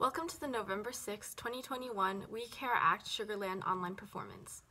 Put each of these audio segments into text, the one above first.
Welcome to the November 6, 2021 We Care Act Sugar Land online performance.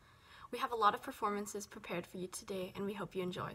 We have a lot of performances prepared for you today and we hope you enjoy.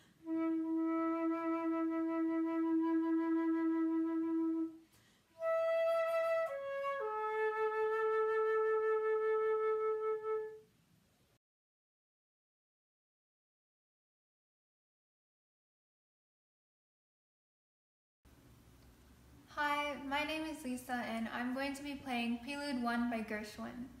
Is Lisa and I'm going to be playing Prelude 1 by Gershwin.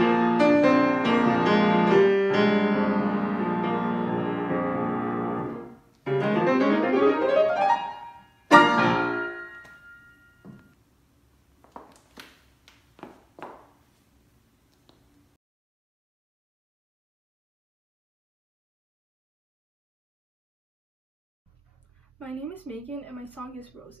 My name is Megan and my song is Roses.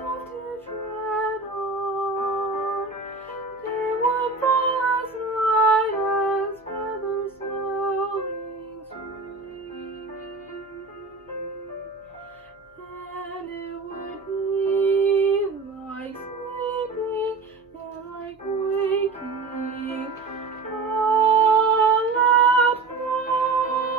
White and soft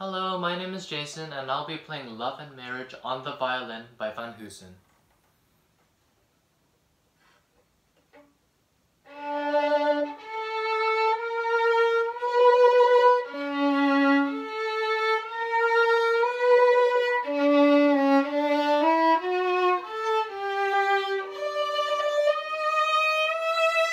Hello, my name is Jason, and I'll be playing Love and Marriage on the Violin by Van Heusen.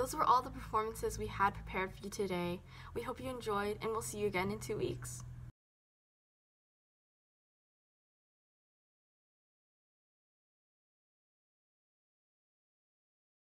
Those were all the performances we had prepared for you today. We hope you enjoyed, and we'll see you again in two weeks.